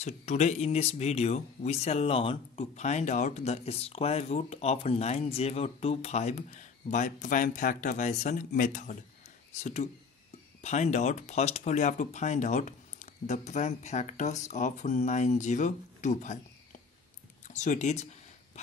So today in this video we shall learn to find out the square root of 9025 by prime factorization method. So to find out first of all you have to find out the prime factors of 9025. So it is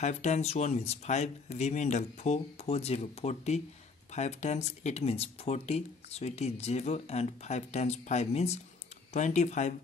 5 times 1 means 5 remainder 4 4 0 40 5 times 8 means 40 so it is 0 and 5 times 5 means 25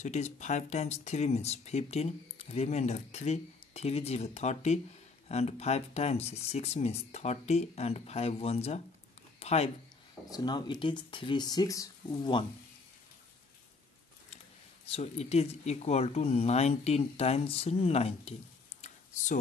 so it is 5 times 3 means 15 remainder 3 3 0 30 and 5 times 6 means 30 and 5 1 ja 5 so now it is 3 6 1 so it is equal to 19 times 19 so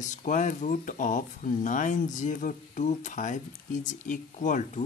a square root of 9025 is equal to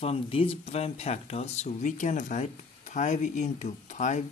from these prime factors so we can write 5 into 5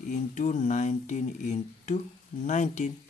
into 19 into 19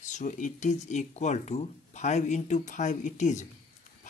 so it is equal to 5 into 5 it is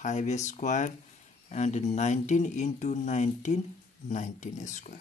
5 square and 19 into 19 19 square.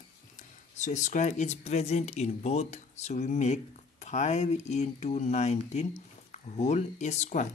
So square is present in both. So we make 5 into 19 whole square.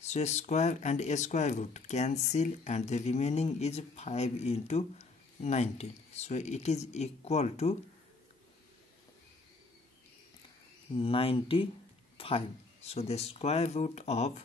So square and square root cancel and the remaining is 5 into 19 so it is equal to 95 so the square root of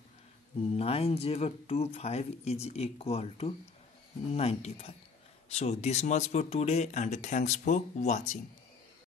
9025 is equal to 95 so this much for today and thanks for watching